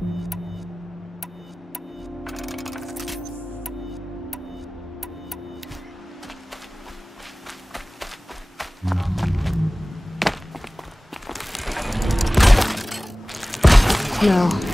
No,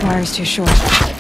wire's too short.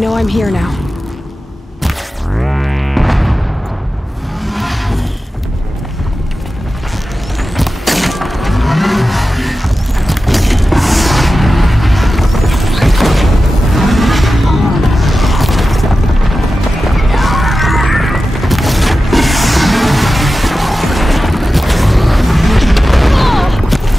Know I'm here now.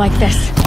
Like this.